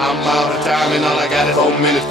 I'm out of time and all I got is four minutes.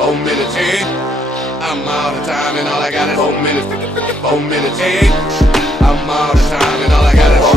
Four minutes, hey. I'm out of time and all I got is four minutes. Four minutes, hey. I'm out of time and all I got is four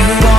you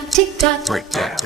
tock, tick tock. Breakdown.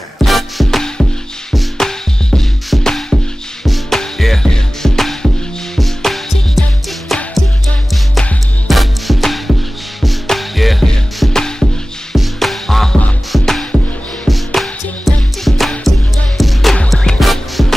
Yeah. Tick tock, tick. Yeah. Uh huh.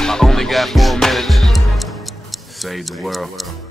I only got four minutes. Save the world.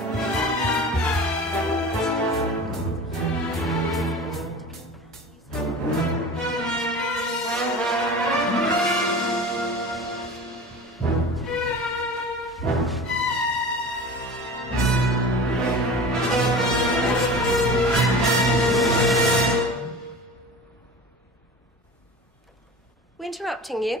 interrupting you.